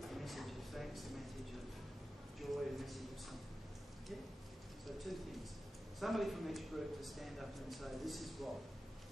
A message of thanks, a message of joy, a message of something. Yeah? So two things. Somebody from each group to stand up and say, this is what,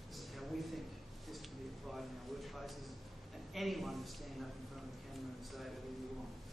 this is how we think this can be applied in our workplaces, and anyone to stand up in front of the camera and say whatever you want to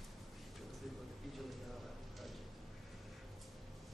the people at Yijala Yala project.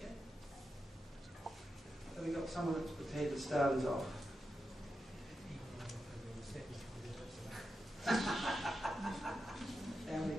Yeah? So we've got someone that's prepared to start us off.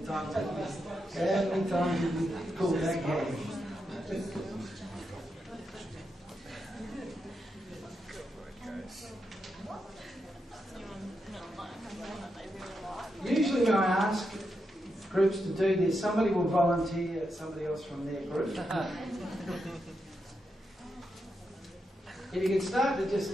How times have you, how have you called that game? Usually when I ask groups to do this, somebody will volunteer somebody else from their group. if you can start to just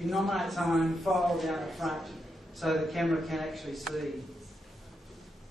you nominate someone and file down the front so the camera can actually see.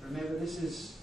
Remember, this is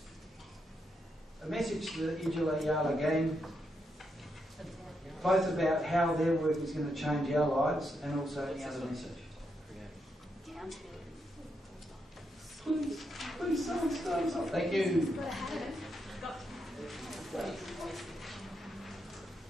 a message to the Yijala Yala gang, both about how their work is going to change our lives and also any other message. Please, please, someone start us off. Thank you.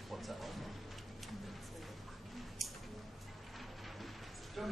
What's that one? Do name?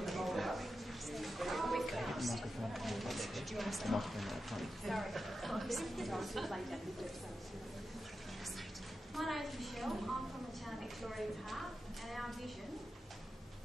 My name's Michelle. I'm from the town of Victoria Park, and our vision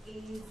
is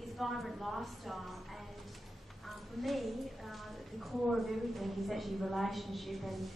is vibrant lifestyle. And um, for me, uh, the core of everything is actually relationship. And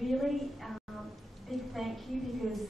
really, um, big thank you because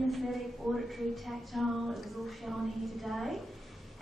kinesthetic, auditory, tactile, it was all shown here today.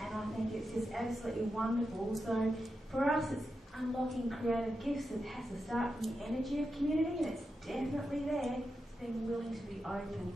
And I think it's just absolutely wonderful. So for us, it's unlocking creative gifts that has to start from the energy of community, and it's definitely there. It's being willing to be open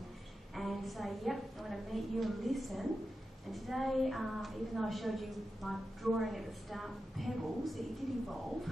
and say, yep, I want to meet you and listen. And today, uh, even though I showed you my drawing at the start pebbles, it did evolve.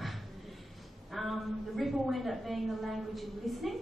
um, the ripple ended up being the language of listening.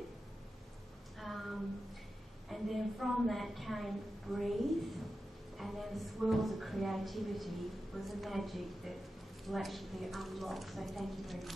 Um, and then from that came breathe, and then swirls of creativity was a magic that will actually be unlocked. So thank you very much.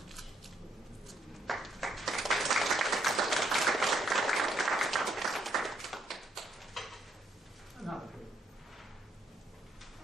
Another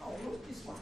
Oh, look, this one.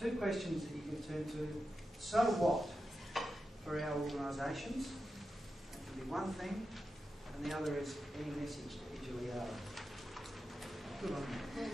Two questions that you can turn to. So what? For our organisations? That can be one thing, and the other is any message to Yijala Yala. Good on you.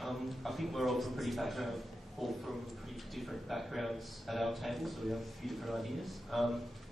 Um, I think we're all from pretty background, all from pretty different backgrounds at our table, so we have a few different ideas. Um, we've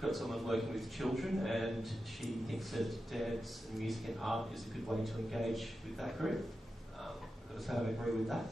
got someone working with children, and she thinks that dance and music and art is a good way to engage with that group. Um, I've say I agree with that.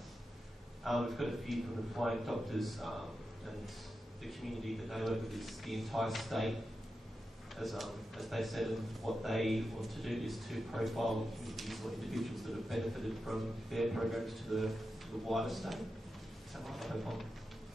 Um, we've got a few from the Flying Doctors, um, and the community that they work with is the entire state as, um, as they said, and what they want to do is to profile communities or individuals that have benefited from their programs to the, to the wider state. Is that right? I hope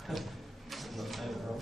I'm, not saying that wrong.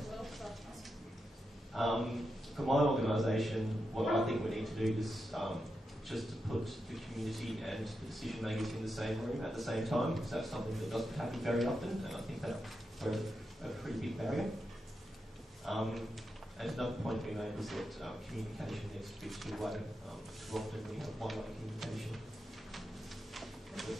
Um, for my organisation, what I think we need to do is um, just to put the community and the decision makers in the same room at the same time, because that's something that doesn't happen very often, and I think that we're a pretty big barrier. Um, and another point being made is that um, communication needs to be two-way. Um, too often we have one-way communication.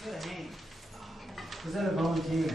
Is that a hand? Was that a volunteer?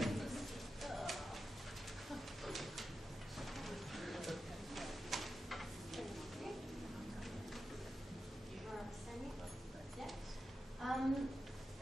Um,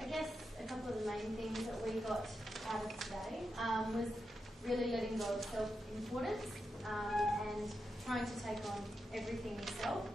I guess a couple of the main things that we got out of today um, was really letting go of self-importance um, and trying to take on everything yourself.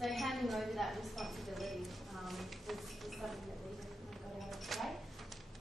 So handing over that responsibility um, was, was something that we definitely got out of today.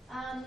Um,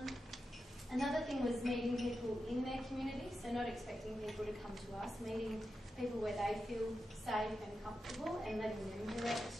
another thing was meeting people in their community, so not expecting people to come to us, meeting people where they feel safe and comfortable and letting them direct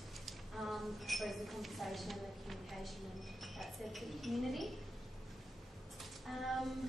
um, I suppose the conversation and the communication and that said for the community. Um,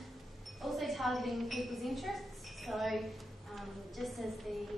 also targeting people's interests. So um, just as the,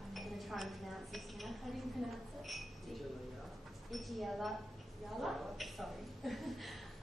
I'm going to try and pronounce this now. How do you pronounce it? Ichiala. Yala? Sorry.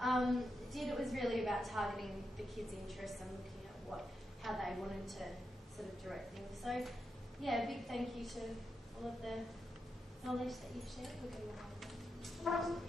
um, did it was really about targeting the kids' interests and looking at what how they wanted to sort of direct things. So yeah, a big thank you to all of the knowledge that you've shared. We're going to have them.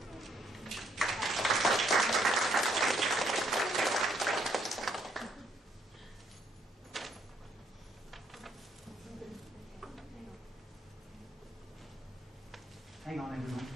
Hang on, everyone.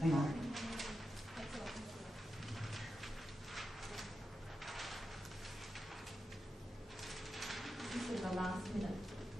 Hang on. This is the last minute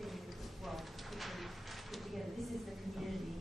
thing, well, quickly put together. This is the community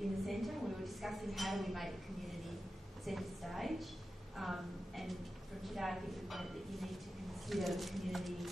in the centre. We were discussing how do we make the community centre stage. Um, and from today, I think we've learned that you need to consider the community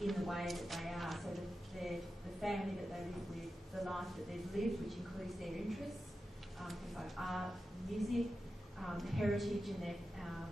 in the way that they are. So the, the, the family that they live with, the life that they've lived, which includes their interests, um, things like art, music, um, heritage and their, um,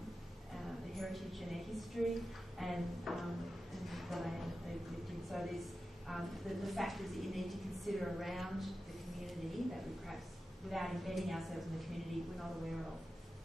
uh, the heritage and their history, and, um, and the land they've lived in. So there's um, the, the factors that you need to consider around the community that we perhaps, without embedding ourselves in the community, we're not aware of.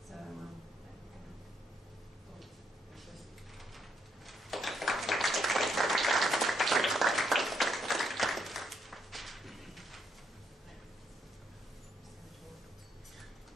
So, um,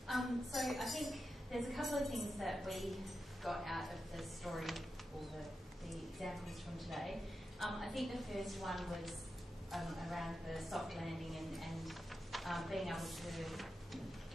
Um, so I think there's a couple of things that we got out of the story or the, the examples from today. Um, I think the first one was um, around the soft landing and, and um, being able to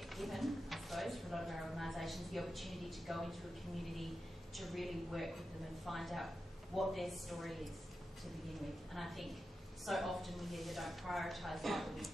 get given, I suppose, for a lot of our organisations, the opportunity to go into a community to really work with them and find out what their story is to begin with. And I think so often we either don't prioritise that or we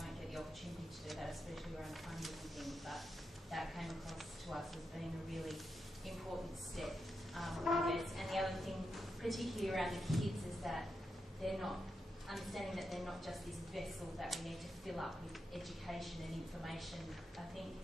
don't get the opportunity to do that, especially around funding and things. But that came across to us as being a really important step, um, I guess. And the other thing, particularly around the kids, is that they're not understanding that they're not just this vessel that we need to fill up with education and information. I think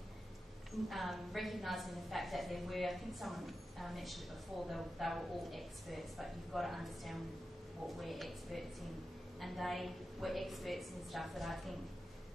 um, recognising the fact that there were, I think someone uh, mentioned it before, they, they were all you've got to understand what we're experts in. And they were experts in stuff that I think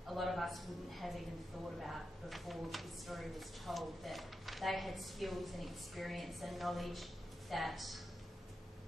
a lot of us wouldn't have even thought about before this story was told. That they had skills and experience and knowledge that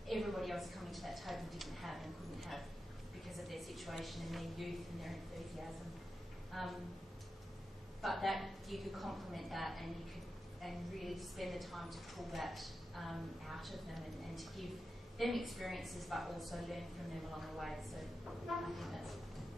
everybody else coming to that table didn't have and couldn't have because of their situation and their youth and their enthusiasm. Um, but that you could complement that and you could and really spend the time to pull that um, out of them and, and to give them experiences but also learn from them along the way. So I think that's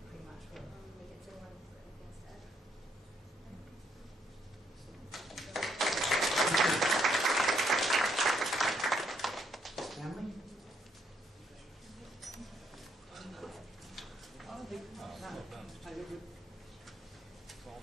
pretty much what we get to one against that.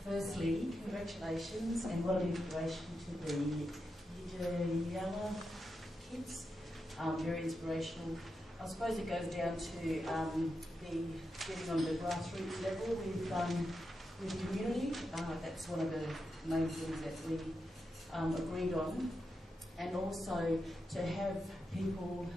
Firstly, congratulations and what an inspiration to the Yala kids. Um, very inspirational. I suppose it goes down to um, the getting on the grassroots level with, um, with the community. Uh, that's one of the main things that we um, agreed on. And also to have people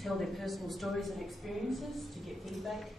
tell their personal stories and experiences to get feedback.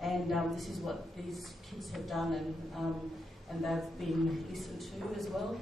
And um, this is what these kids have done, and um, and they've been listened to as well.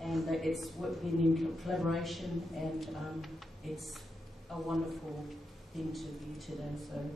And uh, it's been in collaboration, and it's a wonderful thing to be today. So,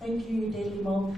thank you, Daily Mob.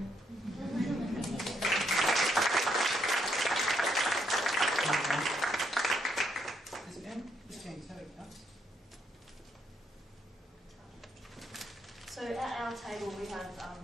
So at our table we have um,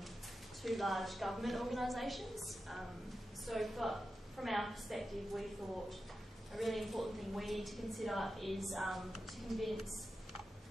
two large government organisations. Um, so from our perspective we thought a really important thing we need to consider is um, to convince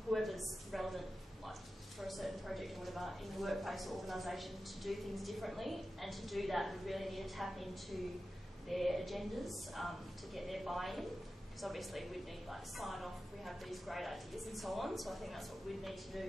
whoever's relevant like for a certain project or whatever in the workplace or organisation to do things differently. And to do that we really need to tap into their agendas um, to get their buy-in. Because obviously we'd need like sign off if we have these great ideas and so on. So I think that's what we'd need to do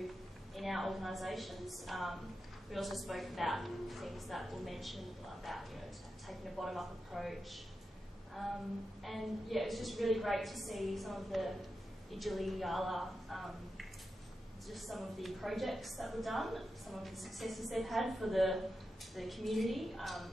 in our organisations. Um, we also spoke about things that were mentioned about you know taking a bottom-up approach, um, and yeah, it's just really great to see some of the Yijala Yala, um, just some of the projects that were done, some of the successes they've had for the the community um,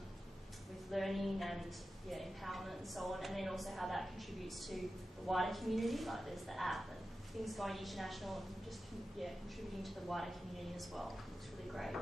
with learning and yeah empowerment and so on, and then also how that contributes to the wider community. Like there's the app and things going international and just yeah contributing to the wider community as well. It's really great.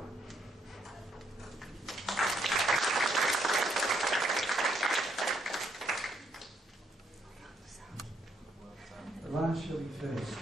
Lance shall be first.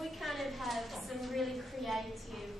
We kind of have some really creative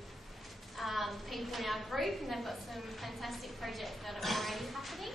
um, people in our group, and they've got some fantastic projects that are already happening.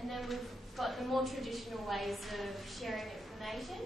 And then we've got the more traditional ways of sharing information.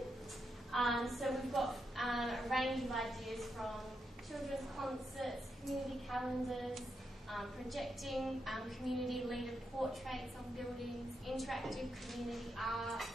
Um, so we've got um, a range of ideas from children's concerts, community calendars, um, projecting um, community leader portraits on buildings, interactive community arts,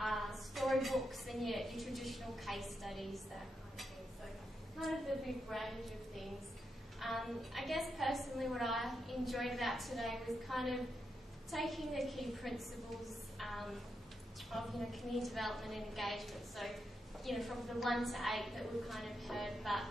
uh, storybooks, and your, your traditional case studies, that. Kind of a big range of things. Um, I guess personally what I enjoyed about today was kind of taking the key principles um, of you know community development and engagement. So you know from the one to eight that we've kind of heard, but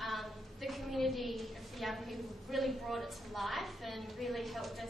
um, the community of the young people really brought it to life and really helped us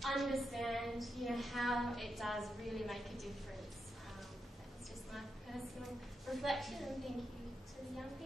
understand you know how it does really make a difference. Um, that was just my personal reflection and thank you to the young people.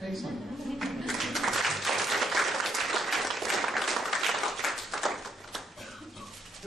Do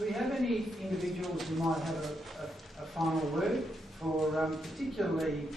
we have any individuals who might have a, a, a final word for um, particularly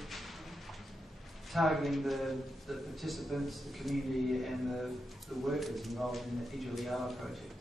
targeting the, the participants, the community and the, the workers involved in the Yijala Yala project?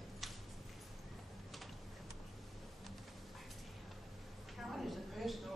Personal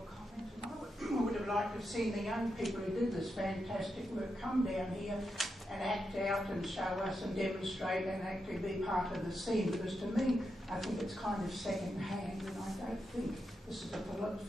liked to seen the young people who did this fantastic work come down here and act out and show us and demonstrate and actually be part of the scene. Because to me, I think it's kind of second hand, and I don't think this is a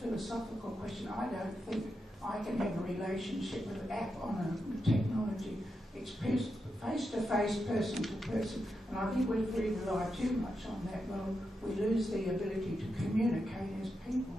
philosophical question. I don't think I can have a relationship with an app on a technology. It's face to face, person to person, and I think if we rely too much on that, well, we lose the ability to communicate as people.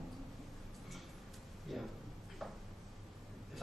Yeah.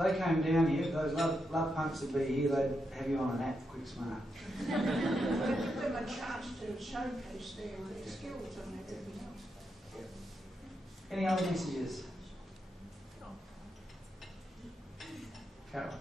They came down here, if those love, love punks would be here, they'd have you on an app, quick smart. Give them a chance to showcase their, their skills and everything else. Any other messages? Carol?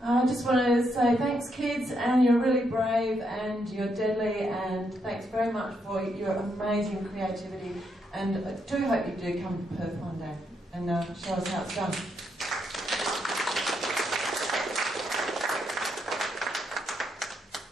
I just want to say thanks, kids, and you're really brave and you're deadly, and thanks very much for your amazing creativity. And I do hope you do come to Perth one day and uh, show us how it's done.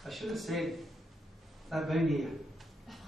I should have said I've been here.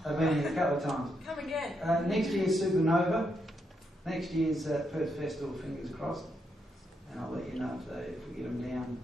I've been here a couple of times. Come again. Uh, next year's Supernova. Next year's uh, Perth Festival, fingers crossed. And I'll let you know if, they, if we get them down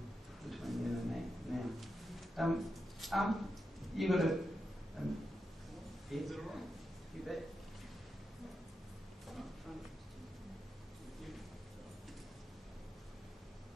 between then and now. Um, um, you got a. Um, Is it all right? You bet.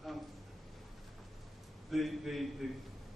Um, the, the, the,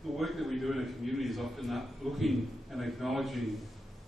the work that we do in a community is often looking and acknowledging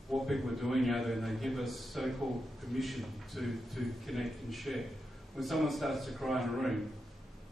what people are doing out there and they give us so-called permission to, to connect and share. When someone starts to cry in a room,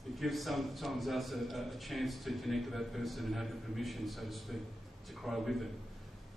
it gives sometimes us a, a chance to connect with that person and have the permission, so to speak, to cry with them.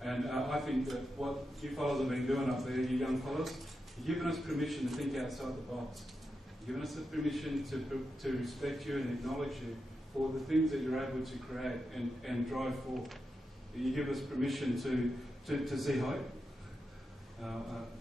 And uh, I think that what you fellows have been doing up there, you young fellows, you've given us permission to think outside the box. You've given us the permission to, to respect you and acknowledge you for the things that you're able to create and, and drive for. You give us permission to, to, to see hope. Uh, uh,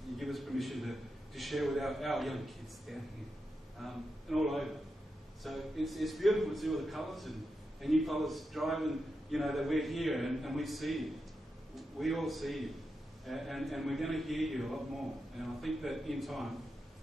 you give us permission to, to share with our, our young kids down here um, and all over. So it's, it's beautiful to see all the colours and, and you fellas driving, you know, that we're here and, and we see you. We all see you. And, and, and we're going to hear you a lot more. And I think that in time,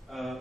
uh,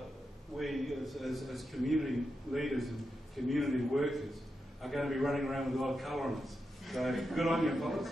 we as, as, as community leaders and community workers are going to be running around with a lot of colour on us. So good on you, fellas.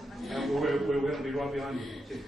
We're, we're going to be right behind you. Cheers.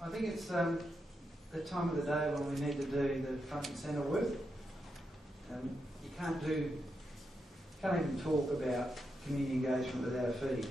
I think it's um, the time of the day when we need to do the front and centre work. Um, you can't do, can't even talk about community engagement without a feed.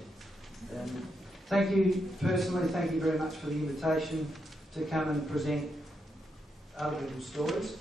Um, thank you personally, thank you very much for the invitation to come and present other people's stories.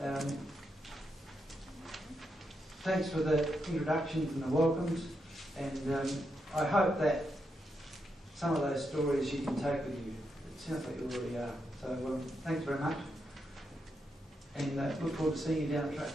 Um, thanks for the introductions and the welcomes, and um, I hope that some of those stories you can take with you. It sounds like you already are. So um, thanks very much, and uh, look forward to seeing you down the track.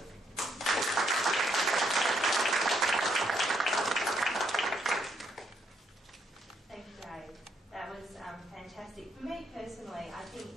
Thank you, Dave. That was um, fantastic. For me personally, I think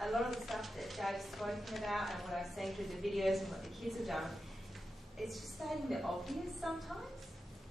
a lot of the stuff that Dave's spoken about what through the videos and what the kids have done, it's just stating the obvious sometimes.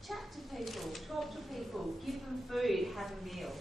Chat to people, talk to people, give them food, have a meal.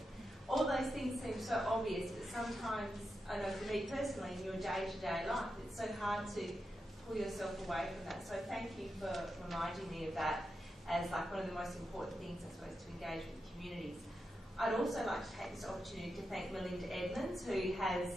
All those things seem so obvious, but sometimes, I know for me personally, in your day-to-day life, it's so hard to pull yourself away from that. So thank you for reminding me of that as like one of the most important things, I suppose, to engage with communities. I'd also like to take this opportunity to thank Melinda Edmonds, who has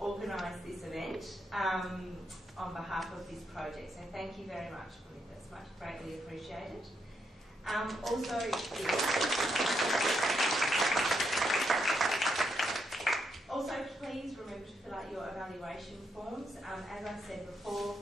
organised this event um, on behalf of this project. So thank you very much, Melinda. It's much greatly appreciated. Um, also, also please remember to fill out your evaluation forms. Um, as I said before,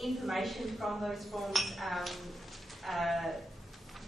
information from those forms um, uh,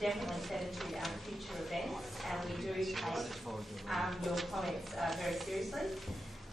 definitely send into our future events, and we do take um, your comments uh, very seriously.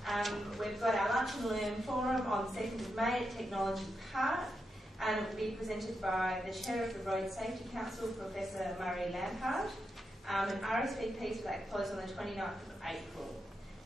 Um, we've got our Lunch and Learn Forum on 2nd of May at Technology Park, and it will be presented by the Chair of the Road Safety Council, Professor Murray Lampard. Um, and RSVPs for that close on the 29th of April.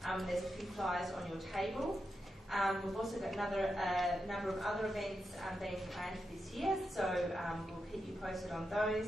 Um, there's a few flyers on your table. Um, we've also got another uh, number of other events um, being planned for this year, so um, we'll keep you posted on those.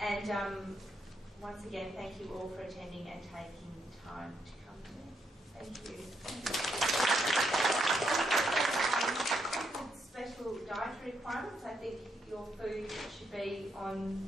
And um, once again, thank you all for attending and taking time. Thank you. Special dietary requirements. I think your food should be on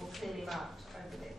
or clearly marked over there.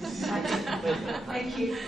Thank you. yeah,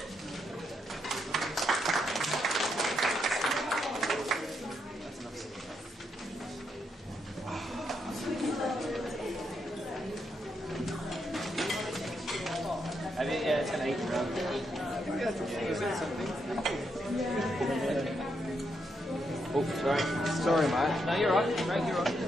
sorry. Mate. No, you're right. Frank, you're right.